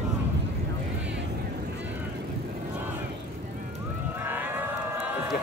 right? Let's go.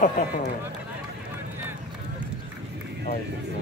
oh, this is so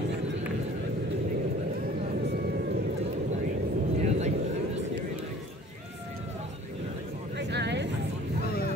Hi guys.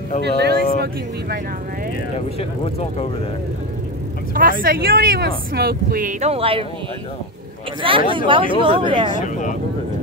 Hello. We're literally smoking weed right now, right? Yeah, we should. We'll talk over there. I'm Oh, so you don't even Huh. smoke weed. Don't lie to Oh, I me. know. Exactly, Why why would you go over there? Showed up. Over there.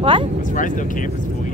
What? I'm surprised no campus police showed up.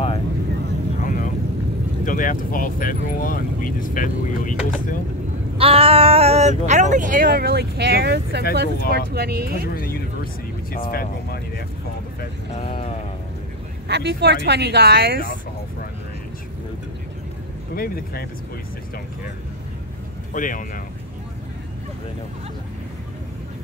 Why? I don't know. Don't they have to follow federal law and weed is federally illegal still? Uh, I don't think anyone really cares. No, So plus federal it's law- 420. Because we're in a university, which is Oh. federal money, they have to follow the federal. Ah. Happy 420, do you think it's guys. Alcohol for underage. But maybe the campus police just don't care. Or they don't know. They know for sure.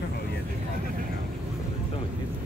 Oh yeah, they probably know. So many people.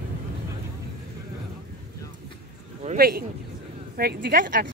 Where is- Wait, wait, do you guys actually?